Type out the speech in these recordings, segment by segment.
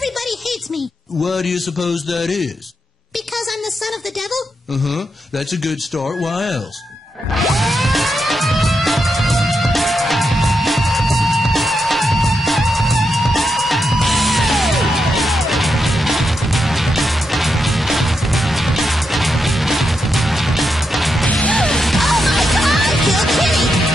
Everybody hates me Why do you suppose that is? because I'm the son of the devil. Uh huh. That's a good start. Why else?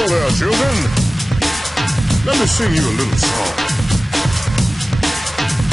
Hello there, children. Let me sing you a little song.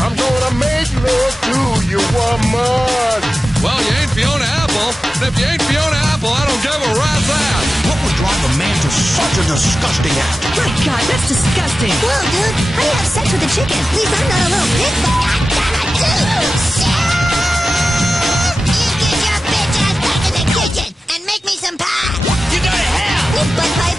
I'm gonna make love to you, woman. Well, you ain't Fiona Apple. And if you ain't Fiona Apple, I don't give a rat's ass. What would drive a man to such a disgusting act? My God, that's disgusting. Whoa, dude! How do you have sex with a chicken? At least I'm not a little pig, but I gotta do!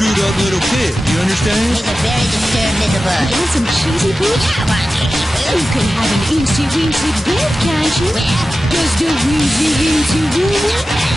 Screwed up little kid. You understand? He's a very disturbed little boy. You want some Cheesy Poofs? Yeah, I want kitty You can have an eensy weensy bit, can't you? Where? Just a weensy weensy woo.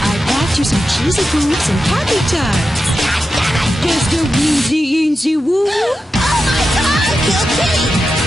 I bought you some Cheesy Poofs and happy times. God damn it! Just a weensy weensy woo. Oh my god! Kill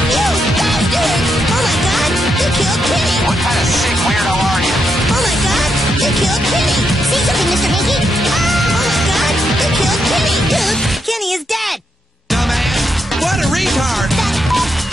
killed Dude, Kenny is dead! Dumbass. What a retard.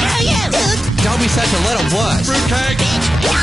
Hell yeah! Dude! Don't be such a little wuss. Fruitcake. Well,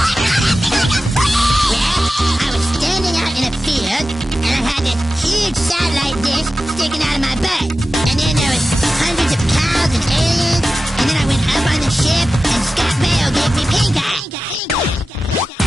I was standing out in a field, and I had this huge satellite dish sticking out of my butt. And then there was hundreds of cows and aliens, and then I went up on the ship, and Scott Baio gave me pink eye.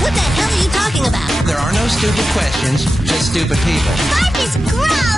What the hell are you talking about? There are no stupid questions, just stupid people. Life is gross!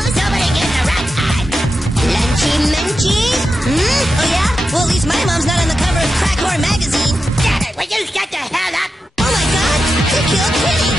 Lunchy munchies? Hmm? Oh yeah? Well, at least my mom's not on the cover of Crack Whore magazine. Damn it! Will you shut the hell up? Oh my god! They killed Kitty!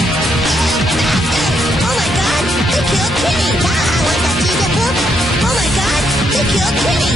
Oh my god! They killed Kitty! Ah, want that cheesy poop? Oh my god! They killed Kitty!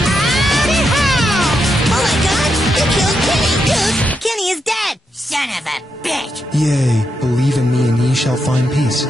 Oh my god! They killed Kitty! Dude, Kenny is dead! Son of a bitch! Yea, believe in me and ye shall find peace.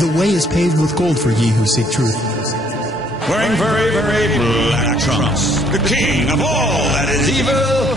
The way is paved with gold for ye who seek truth. Wearing very, very black trunks. The king of all that is evil.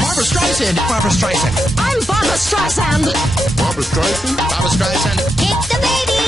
Barbra Streisand. Barbra Streisand. I'm Barbra Streisand. Barbra Streisand? Barbra Streisand. Kick the baby!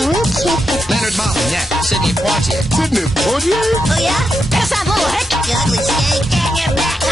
Leonard Maltin. Yeah. Sidney Poitier. Sidney Poitier? Oh yeah? Pass that little hick. You ugly snake. Get your back